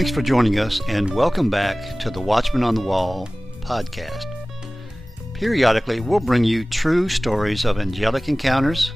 Thanks for joining us and welcome back to the Watchman on the Wall podcast. Periodically, we'll bring you true stories of angelic encounters,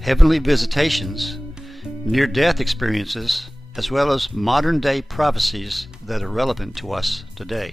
heavenly visitations, near death experiences, as well as modern day prophecies that are relevant to us today.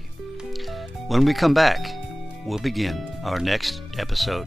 When we come back, we'll begin our next episode.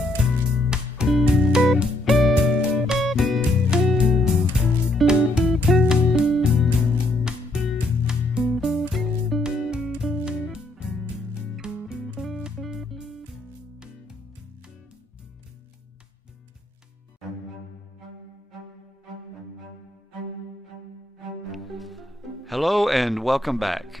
Welcome back.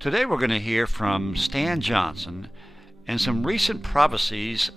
Today we're going to hear from Stan Johnson and some recent prophecies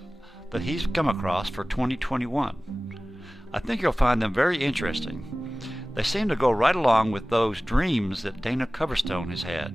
that he's come across for 2021. I think you'll find them very interesting. They seem to go right along with those dreams that Dana Coverstone has had.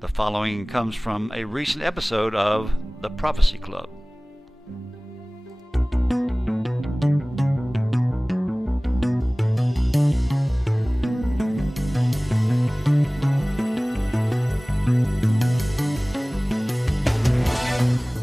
The following comes from a recent episode of The Prophecy Club.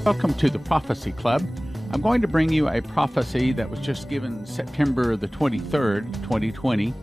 Welcome to the Prophecy Club. I'm going to bring you a prophecy that was just given September the 23rd, 2020.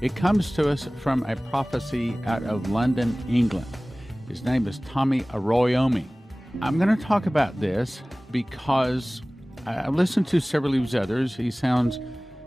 It comes to us from a prophecy out of London, England. His name is Tomi Arayomi. I'm going to talk about this because I've listened to several of his others. He sounds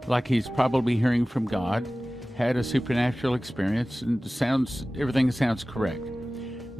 like he's probably hearing from God, had a supernatural experience, and sounds everything sounds correct.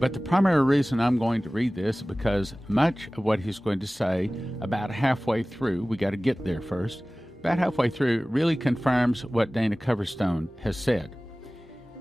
But the primary reason I'm going to read this is because much of what he's going to say about halfway through, we got to get there first, about halfway through really confirms what Dana Coverstone has said.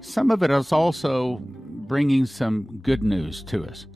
Some of it is also bringing some good news to us.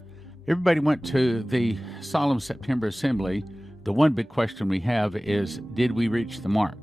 Everybody went to the Solemn September Assembly. The one big question we have is Did we reach the mark?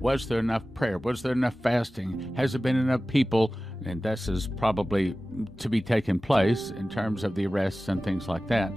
Was there enough prayer? Was there enough fasting? Has there been enough people? And this is probably to be taken place in terms of the arrests and things like that.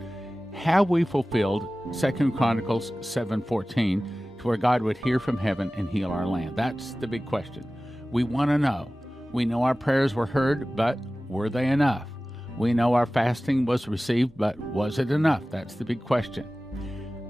Have we fulfilled Second Chronicles 7:14 to where God would hear from heaven and heal our land? That's the big question. We want to know. We know our prayers were heard, but were they enough? We know our fasting was received, but was it enough? That's the big question.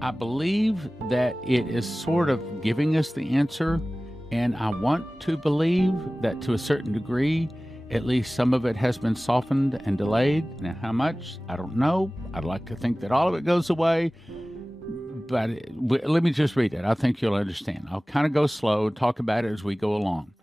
I believe that it is sort of giving us the answer, and I want to believe that to a certain degree, at least some of it has been softened and delayed. Now, how much? I don't know. I'd like to think that all of it goes away, but let me just read it. I think you'll understand. I'll kind of go slow, talk about it as we go along.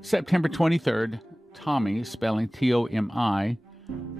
September 23rd, Tomi, spelling T O M I,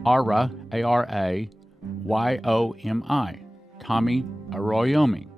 Ara, A R A, Y O M I. Tomi Arayomi,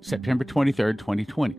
September 23, 2020.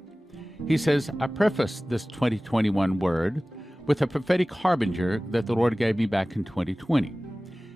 He says, I preface this 2021 word with a prophetic harbinger that the Lord gave me back in 2020.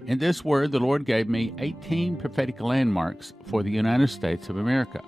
In this word, the Lord gave me 18 prophetic landmarks for the United States of America.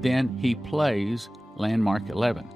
Then he plays landmark 11.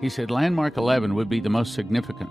He said landmark 11 would be the most significant.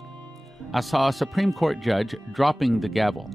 I saw a Supreme Court judge dropping the gavel,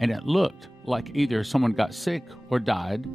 and it looked like either someone got sick or died,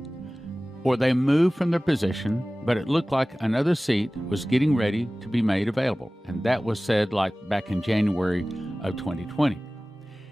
or they moved from their position, but it looked like another seat was getting ready to be made available. And that was said like back in January of 2020.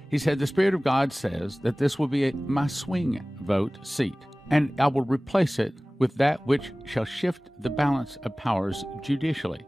He said, The Spirit of God says that this will be a, my swing vote seat, and I will replace it with that which shall shift the balance of powers judicially.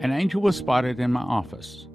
An angel was spotted in my office.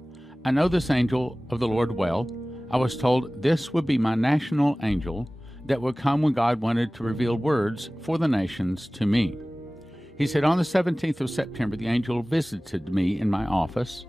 I know this angel of the Lord well I was told this would be my national angel that would come when God wanted to reveal words for the nations to me. He said, On the 17th of September, the angel visited me in my office.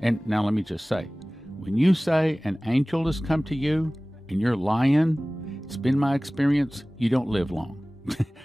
And now let me just say, when you say an angel has come to you and you're lying, it's been my experience, you don't live long.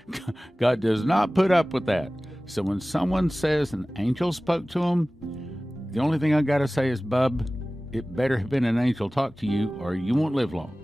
God does not put up with that. So when someone says an angel spoke to him, the only thing I got to say is, Bub, it better have been an angel talk to you or you won't live long.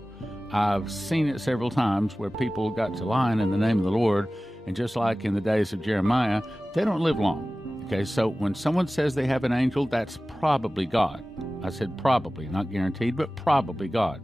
I've seen it several times where people got to lying in the name of the Lord, and just like in the days of Jeremiah, they don't live long. Okay, so when someone says they have an angel, that's probably God. I said probably, not guaranteed, but probably God.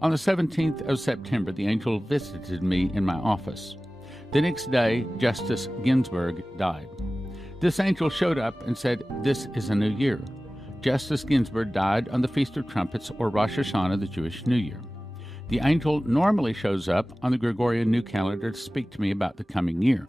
On the 17th of September, the angel visited me in my office. The next day, Justice Ginsburg died. This angel showed up and said, This is a new year. Justice Ginsburg died on the Feast of Trumpets or Rosh Hashanah, the Jewish New Year. The angel normally shows up on the Gregorian New Calendar to speak to me about the coming year.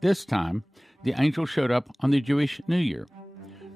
This time, the angel showed up on the Jewish New Year.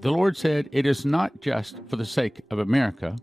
The Lord said, It is not just for the sake of America,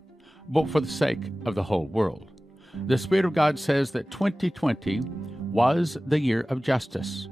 but for the sake of the whole world. The Spirit of God says that 2020 was the year of justice.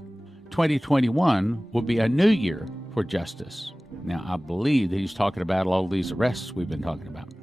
2021 will be a new year for justice. Now, I believe that he's talking about all these arrests we've been talking about.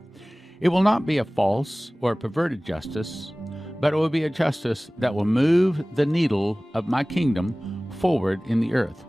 It will not be a false or a perverted justice, but it will be a justice that will move the needle of my kingdom forward in the earth.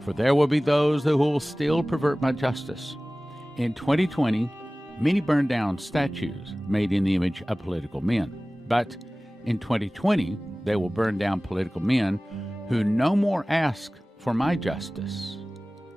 For there will be those who will still pervert my justice. In 2020, many burned down statues made in the image of political men. But in 2020, they will burn down political men who no more ask for my justice.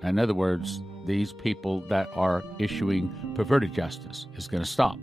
In other words, these people that are issuing perverted justice is going to stop.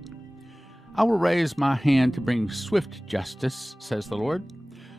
I will raise my hand to bring swift justice, says the Lord.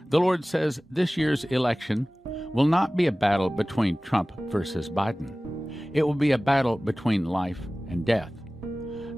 The Lord says this year's election will not be a battle between Trump versus Biden. It will be a battle between life and death.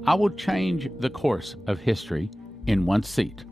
I will change the course of history in one seat.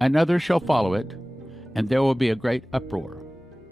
Another shall follow it, and there will be a great uproar.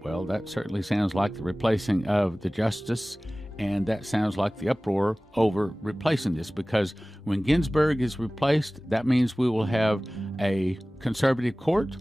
Well, that certainly sounds like the replacing of the justice, and that sounds like the uproar over replacing this because when Ginsburg is replaced, that means we will have a conservative court,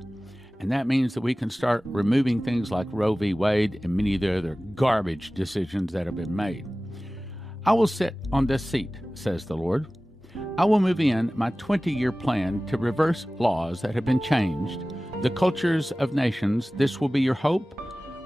and that means that we can start removing things like Roe v. Wade and many of the other garbage decisions that have been made. I will sit on this seat, says the Lord. I will move in my 20 year plan to reverse laws that have been changed, the cultures of nations. This will be your hope,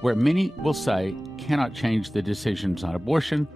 where many will say, cannot change the decisions on abortion.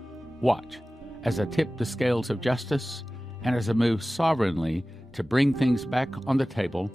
Watch as I tip the scales of justice and as I move sovereignly to bring things back on the table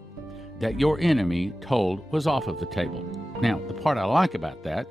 that your enemy told was off of the table. Now, the part I like about that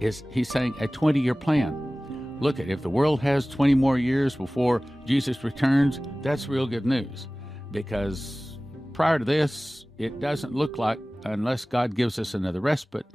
is he's saying a 20 year plan. Look at if the world has 20 more years before Jesus returns, that's real good news. Because prior to this, it doesn't look like, unless God gives us another respite,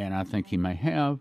and I think He may have,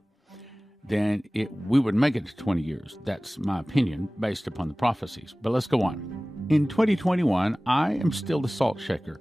then it, we would make it to 20 years. That's my opinion based upon the prophecies. But let's go on. In 2021, I am still the salt shaker,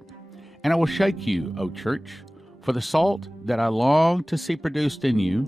and I will shake you, O church, for the salt that I long to see produced in you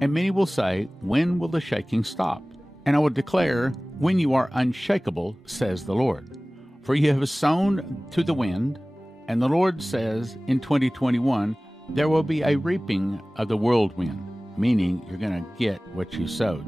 and many will say, When will the shaking stop? And I will declare, When you are unshakable, says the Lord. For you have sown to the wind, and the Lord says in 2021, there will be a reaping of the whirlwind, meaning you're going to get what you sowed.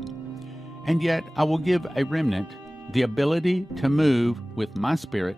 And yet I will give a remnant the ability to move with my spirit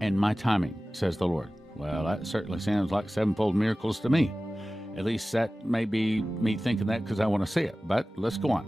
and my timing, says the Lord. Well, that certainly sounds like sevenfold miracles to me. At least that may be me thinking that because I want to see it, but let's go on.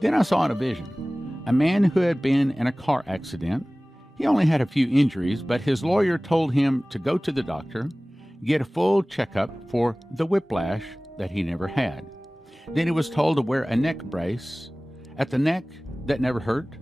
Then I saw in a vision a man who had been in a car accident. He only had a few injuries, but his lawyer told him to go to the doctor, get a full checkup for the whiplash that he never had. Then he was told to wear a neck brace at the neck that never hurt.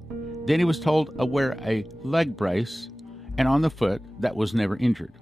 Then he was told to wear a leg brace and on the foot that was never injured.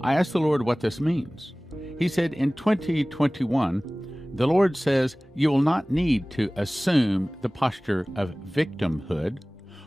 I asked the Lord what this means. He said in 2021, the Lord says, You will not need to assume the posture of victimhood.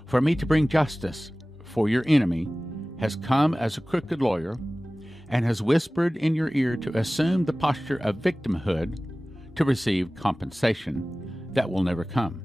For me to bring justice for your enemy has come as a crooked lawyer and has whispered in your ear to assume the posture of victimhood to receive compensation that will never come.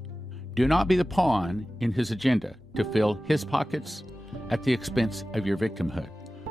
Do not be the pawn in his agenda to fill his pockets at the expense of your victimhood.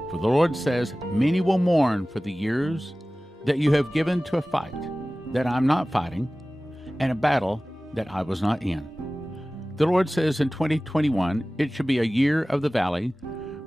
For the Lord says, Many will mourn for the years that you have given to a fight that I'm not fighting, and a battle that I was not in. The Lord says in 2021, it should be a year of the valley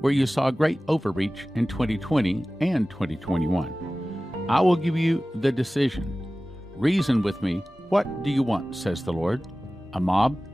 where you saw great overreach in 2020 and 2021. I will give you the decision. Reason with me. What do you want, says the Lord? A mob,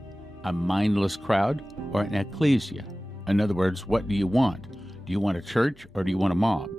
a mindless crowd, or an ecclesia? In other words, what do you want? Do you want a church or do you want a mob?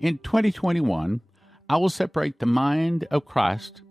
In 2021, I will separate the mind of Christ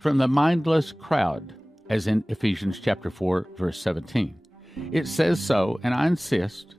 from the mindless crowd, as in Ephesians chapter 4, verse 17. It says so, and I insist,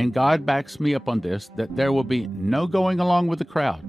and God backs me up on this, that there will be no going along with the crowd.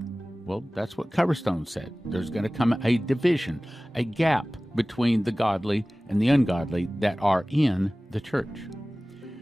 Well, that's what Coverstone said. There's going to come a division, a gap between the godly and the ungodly that are in the church.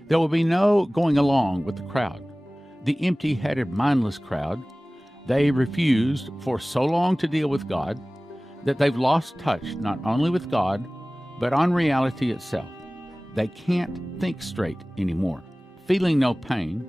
There will be no going along with the crowd. The empty headed, mindless crowd, they refused for so long to deal with God that they've lost touch not only with God, but on reality itself. They can't think straight anymore. Feeling no pain,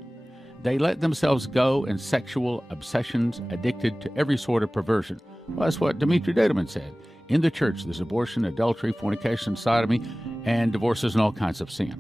they let themselves go in sexual obsessions, addicted to every sort of perversion. Well, that's what Dumitru Duduman said. In the church, there's abortion, adultery, fornication, sodomy, and divorces and all kinds of sin.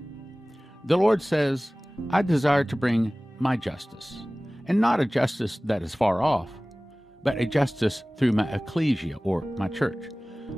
The Lord says, I desire to bring my justice, and not a justice that is far off, but a justice through my ecclesia or my church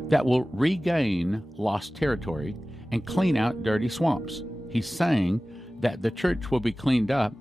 that will regain lost territory and clean out dirty swamps. He's saying that the church will be cleaned up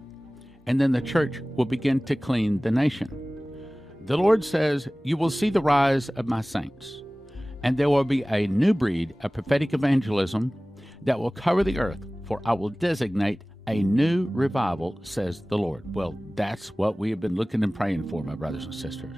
and then the church will begin to clean the nation. The Lord says, You will see the rise of my saints, and there will be a new breed of prophetic evangelism that will cover the earth, for I will designate a new revival, says the Lord. Well, that's what we have been looking and praying for, my brothers and sisters.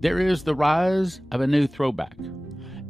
There is the rise of a new throwback.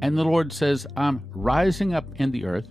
And the Lord says, I'm rising up in the earth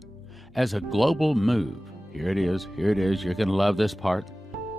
as a global move. Here it is, here it is. You're going to love this part.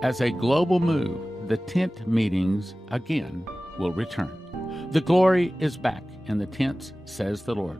As a global move, the tent meetings again will return. The glory is back in the tents, says the Lord.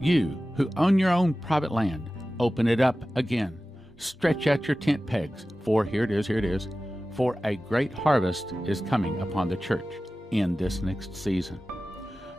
You who own your own private land, open it up again. Stretch out your tent pegs, for here it is, here it is, for a great harvest is coming upon the church in this next season.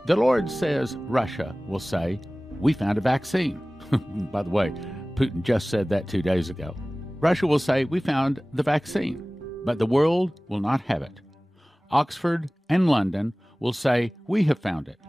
The Lord says Russia will say, We found a vaccine. By the way, Putin just said that two days ago. Russia will say, We found the vaccine, but the world will not have it. Oxford and London will say, We have found it.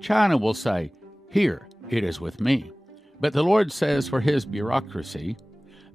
China will say, Here, it is with me. But the Lord says for his bureaucracy,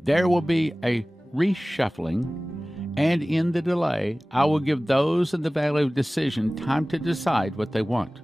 there will be a reshuffling, and in the delay, I will give those in the valley of decision time to decide what they want.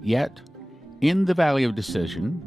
Yet, in the valley of decision,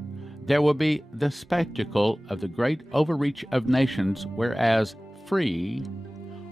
there will be the spectacle of the great overreach of nations, whereas free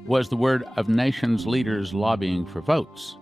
was the word of nations' leaders lobbying for votes.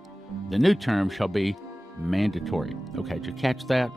The new term shall be mandatory. Okay, did you catch that?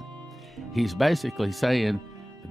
He's basically saying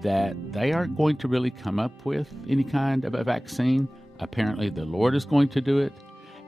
that they aren't going to really come up with any kind of a vaccine. Apparently, the Lord is going to do it.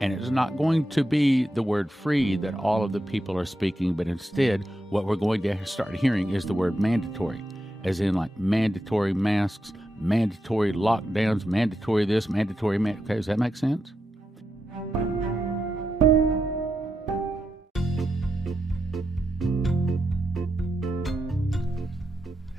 And it's not going to be the word free that all of the people are speaking, but instead, what we're going to start hearing is the word mandatory, as in like mandatory masks, mandatory lockdowns, mandatory this, mandatory. Man- okay, does that make sense?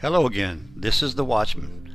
Hello again. This is The Watchman.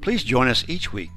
Please join us each week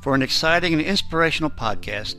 for an exciting and inspirational podcast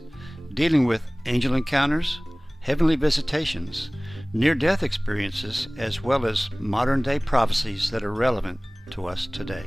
dealing with angel encounters, heavenly visitations, near death experiences, as well as modern day prophecies that are relevant to us today.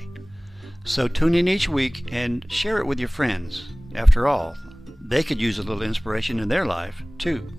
So tune in each week and share it with your friends. After all, they could use a little inspiration in their life, too.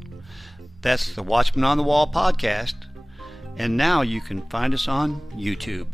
That's the Watchman on the Wall podcast, and now you can find us on YouTube.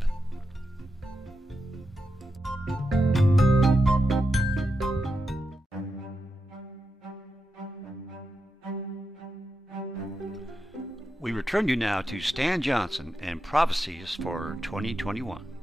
We return you now to Stan Johnson and prophecies for 2021.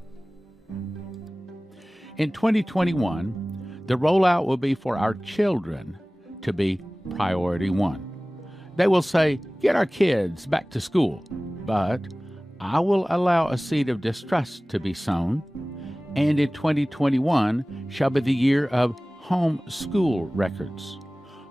In 2021, the rollout will be for our children to be priority one. They will say, Get our kids back to school. But I will allow a seed of distrust to be sown, and in 2021 shall be the year of home school records.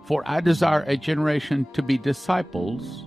For I desire a generation to be disciples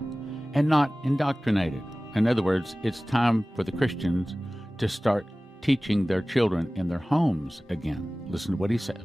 and not indoctrinated. In other words, it's time for the Christians to start teaching their children in their homes again. Listen to what he says.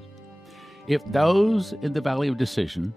If those in the valley of decision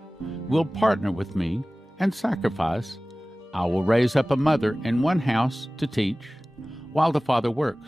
will partner with me and sacrifice, I will raise up a mother in one house to teach while the father works,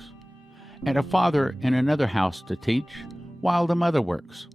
and a father in another house to teach while the mother works.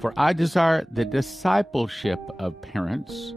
For I desire the discipleship of parents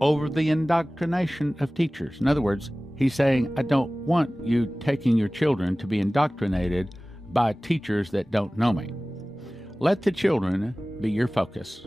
over the indoctrination of teachers. In other words, he's saying, I don't want you taking your children to be indoctrinated by teachers that don't know me. Let the children be your focus,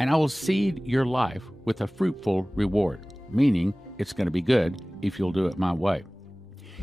and I will seed your life with a fruitful reward, meaning it's going to be good if you'll do it my way.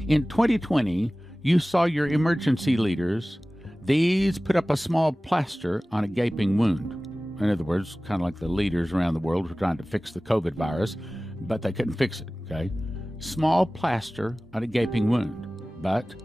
In 2020, you saw your emergency leaders. These put up a small plaster on a gaping wound. In other words, kind of like the leaders around the world were trying to fix the COVID virus, but they couldn't fix it, okay? Small plaster on a gaping wound. But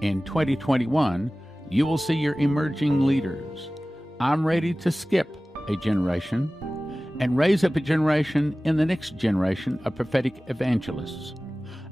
in 2021, you will see your emerging leaders. I'm ready to skip a generation and raise up a generation in the next generation of prophetic evangelists.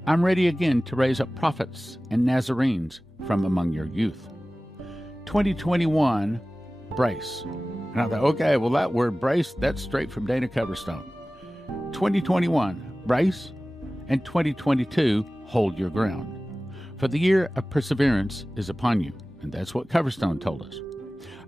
I'm ready again to raise up prophets and Nazarenes from among your youth. 2021, brace. And I thought, okay, well, that word brace, that's straight from Dana Coverstone. 2021, brace. And 2022, hold your ground. For the year of perseverance is upon you. And that's what Coverstone told us.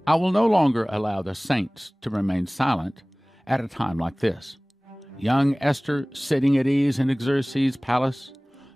I will no longer allow the saints to remain silent at a time like this. Young Esther sitting at ease in Xerxes' palace,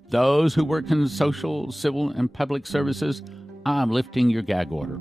those who work in social, civil, and public services, I'm lifting your gag order.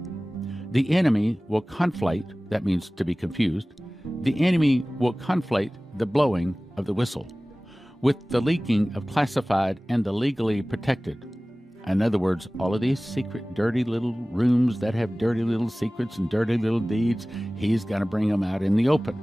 The enemy will conflate, that means to be confused, the enemy will conflate the blowing of the whistle with the leaking of classified and the legally protected. In other words, all of these secret, dirty little rooms that have dirty little secrets and dirty little deeds, he's going to bring them out in the open.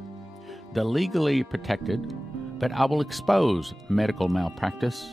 The legally protected, but I will expose medical malpractice,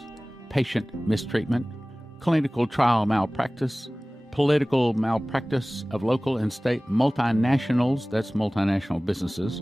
patient mistreatment, clinical trial malpractice, political malpractice of local and state multinationals, that's multinational businesses,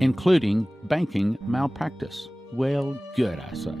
including banking malpractice. Well, good, I say.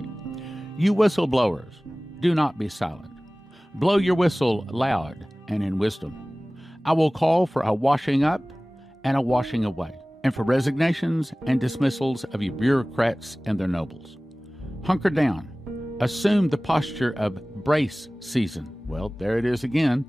You whistleblowers, do not be silent. Blow your whistle loud and in wisdom. I will call for a washing up and a washing away, and for resignations and dismissals of you bureaucrats and their nobles. Hunker down. Assume the posture of brace season. Well, there it is again.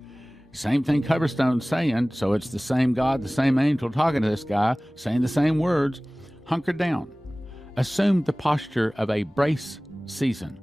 Same thing Coverstone's saying, so it's the same God, the same angel talking to this guy, saying the same words. Hunker down. Assume the posture of a brace season.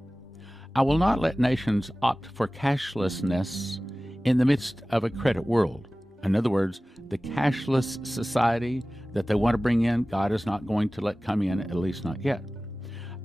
I will not let nations opt for cashlessness in the midst of a credit world. In other words, the cashless society that they want to bring in, God is not going to let come in, at least not yet.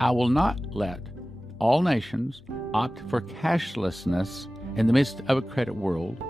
I will not let all nations opt for cashlessness in the midst of a credit world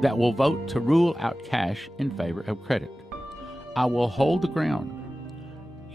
that will vote to rule out cash in favor of credit. I will hold the ground.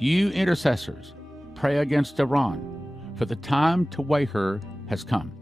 You intercessors, pray against Iran for the time to weigh her has come.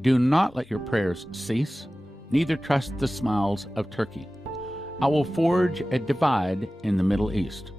Do not let your prayers cease, neither trust the smiles of Turkey. I will forge a divide in the Middle East.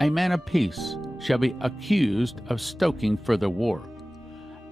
A man of peace shall be accused of stoking further war.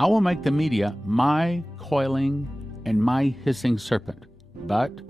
I will make the media my coiling and my hissing serpent, but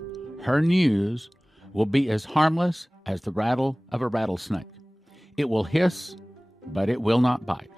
her news will be as harmless as the rattle of a rattlesnake. It will hiss, but it will not bite.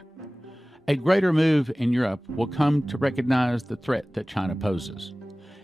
A greater move in Europe will come to recognize the threat that China poses,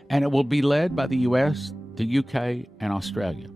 and it will be led by the US, the UK, and Australia.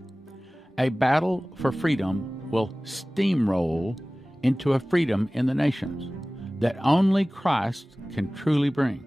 A battle for freedom will steamroll into a freedom in the nations that only Christ can truly bring.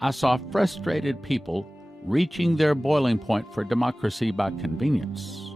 I saw frustrated people reaching their boiling point for democracy by convenience.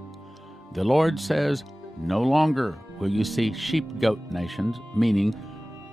The Lord says, No longer will you see sheep goat nations, meaning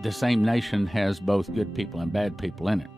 the same nation has both good people and bad people in it.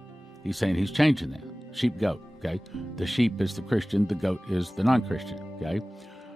He's saying he's changing that. Sheep, goat, okay? The sheep is the Christian, the goat is the non Christian, okay?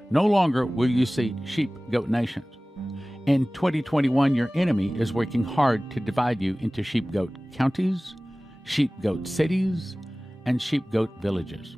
No longer will you see sheep, goat nations. In 2021, your enemy is working hard to divide you into sheep goat counties, sheep goat cities, and sheep goat villages.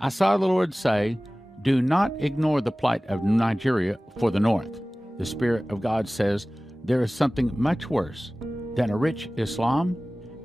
I saw the Lord say, Do not ignore the plight of Nigeria for the north. The Spirit of God says, there is something much worse than a rich Islam,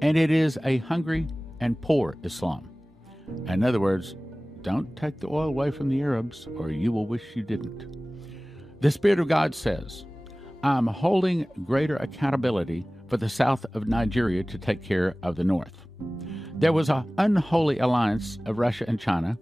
and it is a hungry and poor Islam. In other words, don't take the oil away from the Arabs, or you will wish you didn't. The Spirit of God says, I'm holding greater accountability for the south of Nigeria to take care of the north. There was an unholy alliance of Russia and China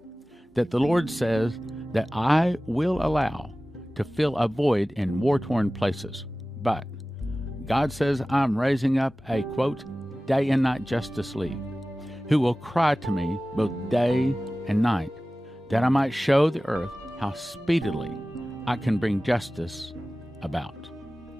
that the Lord says that I will allow to fill a void in war torn places. But God says, I'm raising up a quote, day and night justice league, who will cry to me both day and night, that I might show the earth how speedily I can bring justice about.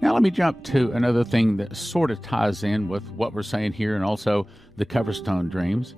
Now, let me jump to another thing that sort of ties in with what we're saying here and also the Coverstone Dreams.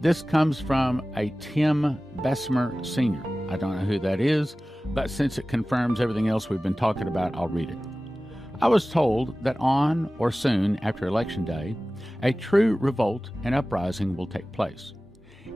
This comes from a Tim Bessemer Sr. I don't know who that is, but since it confirms everything else we've been talking about, I'll read it. I was told that on or soon after Election Day, a true revolt and uprising will take place.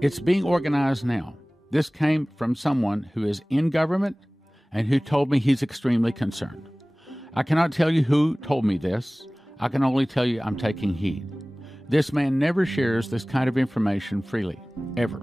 It's being organized now. This came from someone who is in government and who told me he's extremely concerned. I cannot tell you who told me this. I can only tell you I'm taking heed. This man never shares this kind of information freely, ever.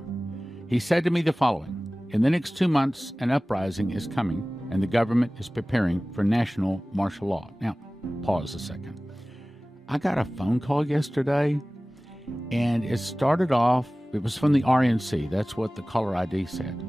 He said to me the following In the next two months, an uprising is coming, and the government is preparing for national martial law. Now, pause a second. I got a phone call yesterday, and it started off, it was from the RNC. That's what the caller ID said.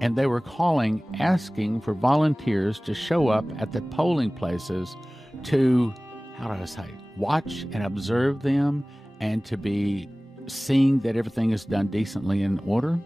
And they were calling asking for volunteers to show up at the polling places to, how do I say, watch and observe them and to be seeing that everything is done decently in order.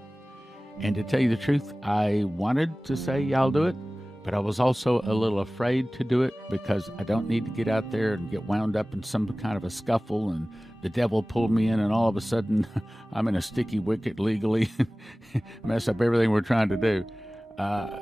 And to tell you the truth, I wanted to say, yeah, I'll do it, but I was also a little afraid to do it because I don't need to get out there and get wound up in some kind of a scuffle and the devil pulled me in and all of a sudden I'm in a sticky wicket legally, mess up everything we're trying to do. Uh,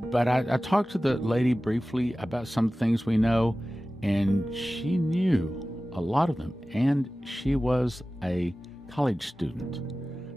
but I, I talked to the lady briefly about some things we know, and she knew a lot of them. And she was a college student.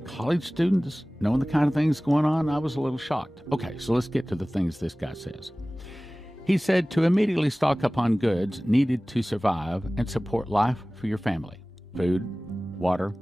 College students knowing the kind of things going on, I was a little shocked. Okay, so let's get to the things this guy says. He said to immediately stock up on goods needed to survive and support life for your family food, water,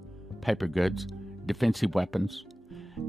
paper goods, defensive weapons,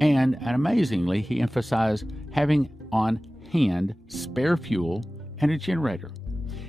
and, and amazingly, he emphasized having on hand spare fuel and a generator.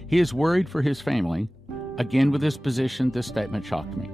He is worried for his family Again, with his position, this statement shocked me.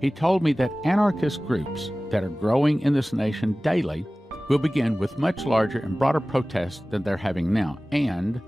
He told me that anarchist groups that are growing in this nation daily will begin with much larger and broader protests than they're having now, and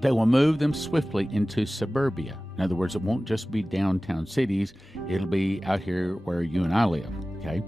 they will move them swiftly into suburbia. In other words, it won't just be downtown cities, it'll be out here where you and I live. Okay?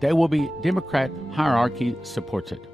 They will be Democrat hierarchy supports it.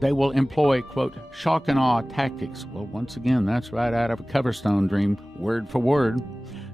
They will employ, quote, shock and awe tactics. Well, once again, that's right out of a Coverstone dream, word for word.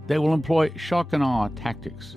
They will employ shock and awe tactics.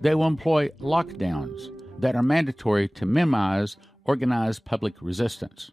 They will employ lockdowns that are mandatory to minimize organized public resistance,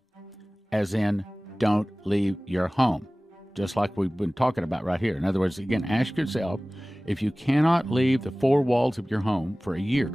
as in, don't leave your home, just like we've been talking about right here. In other words, again, ask yourself if you cannot leave the four walls of your home for a year,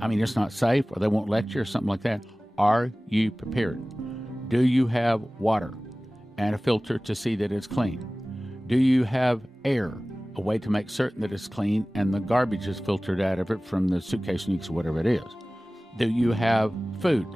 I mean, it's not safe or they won't let you or something like that, are you prepared? Do you have water and a filter to see that it's clean? Do you have air, a way to make certain that it's clean and the garbage is filtered out of it from the suitcase nukes or whatever it is? Do you have food?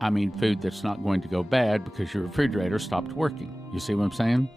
I mean, food that's not going to go bad because your refrigerator stopped working. You see what I'm saying?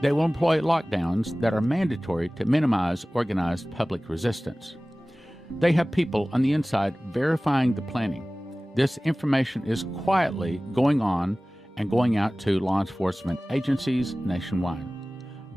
They will employ lockdowns that are mandatory to minimize organized public resistance. They have people on the inside verifying the planning this information is quietly going on and going out to law enforcement agencies nationwide.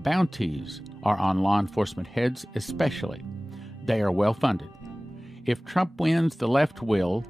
Bounties are on law enforcement heads, especially. They are well funded. If Trump wins, the left will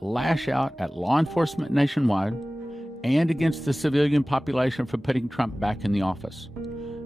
lash out at law enforcement nationwide and against the civilian population for putting Trump back in the office.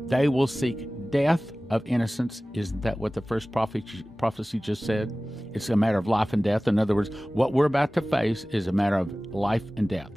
They will seek death of innocence. Isn't that what the first prophecy just said? It's a matter of life and death. In other words, what we're about to face is a matter of life and death.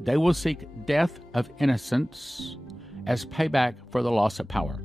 They will seek death of innocence as payback for the loss of power.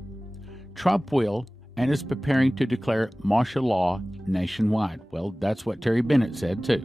Trump will and is preparing to declare martial law nationwide. Well, that's what Terry Bennett said, too.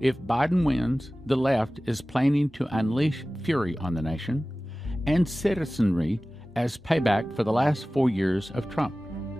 If Biden wins, the left is planning to unleash fury on the nation and citizenry as payback for the last four years of Trump.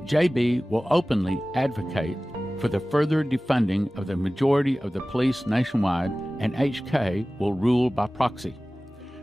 JB will openly advocate for the further defunding of the majority of the police nationwide, and HK will rule by proxy.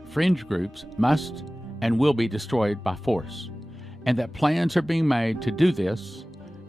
Fringe groups must and will be destroyed by force, and that plans are being made to do this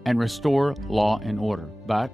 and restore law and order. But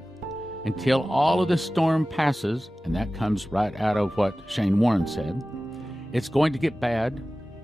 until all of the storm passes, and that comes right out of what Shane Warren said, it's going to get bad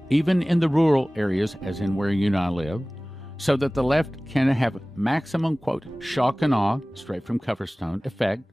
even in the rural areas, as in where you and I live, so that the left can have maximum, quote, shock and awe, straight from Coverstone, effect,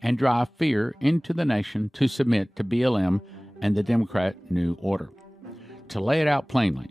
and drive fear into the nation to submit to BLM and the Democrat New Order. To lay it out plainly,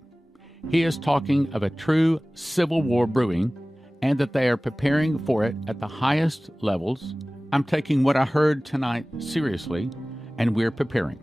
he is talking of a true civil war brewing and that they are preparing for it at the highest levels. I'm taking what I heard tonight seriously, and we're preparing.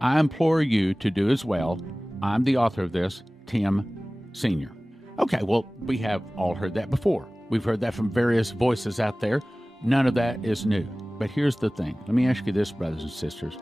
I implore you to do as well. I'm the author of this, Tim Sr. Okay, well, we have all heard that before. We've heard that from various voices out there. None of that is new. But here's the thing let me ask you this, brothers and sisters.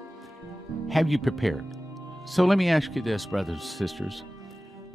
Have you prepared? So let me ask you this, brothers and sisters.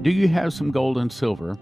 Do you have some gold and silver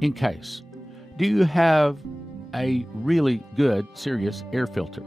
in case? Do you have a really good, serious air filter?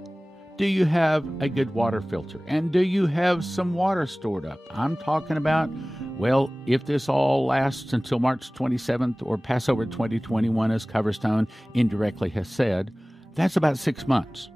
Do you have a good water filter? And do you have some water stored up? I'm talking about, well, if this all lasts until March 27th or Passover 2021, as Coverstone indirectly has said, that's about six months.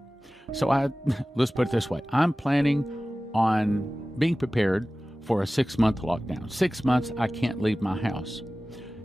So I let's put it this way: I'm planning on being prepared for a six-month lockdown. Six months, I can't leave my house.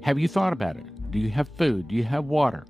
Have you thought about it? Do you have food? Do you have water?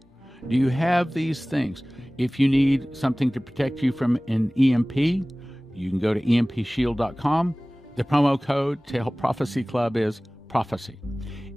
Do you have these things? If you need something to protect you from an EMP, you can go to empshield.com. The promo code to help Prophecy Club is prophecy.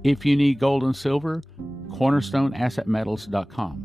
If you need gold and silver, cornerstoneassetmetals.com.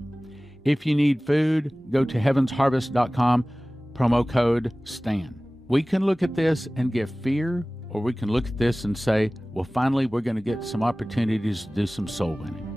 If you need food, go to heavensharvest.com, promo code STAN. We can look at this and give fear, or we can look at this and say, well, finally, we're going to get some opportunities to do some soul winning.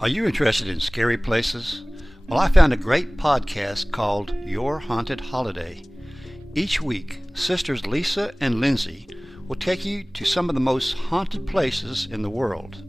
Are you interested in scary places? Well, I found a great podcast called Your Haunted Holiday. Each week, sisters Lisa and Lindsay will take you to some of the most haunted places in the world.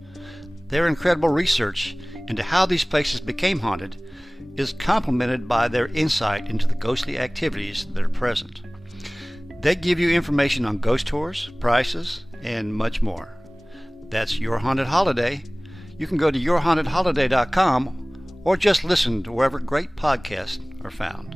Their incredible research into how these places became haunted is complemented by their insight into the ghostly activities that are present. They give you information on ghost tours, prices, and much more. That's Your Haunted Holiday. You can go to yourhauntedholiday.com or just listen to wherever great podcasts are found.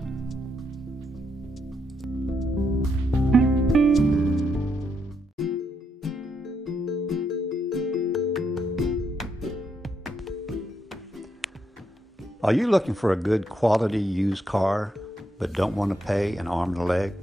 Are you looking for a good quality used car but don't want to pay an arm and a leg?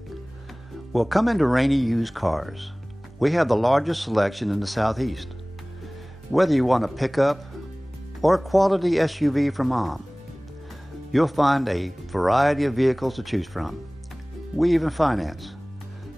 Well, come into Rainy Used Cars. We have the largest selection in the Southeast. Whether you want a pickup or a quality SUV from mom, you'll find a variety of vehicles to choose from. We even finance.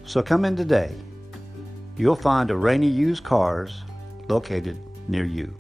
So come in today. You'll find a Rainy Used Cars located near you.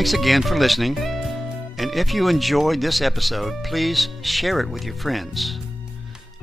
Thanks again for listening. And if you enjoyed this episode, please share it with your friends.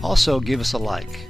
Also, give us a like.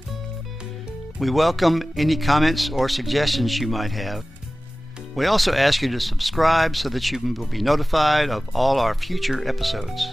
We welcome any comments or suggestions you might have. We also ask you to subscribe so that you will be notified of all our future episodes.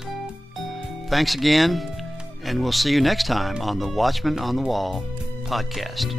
Thanks again, and we'll see you next time on the Watchman on the Wall podcast.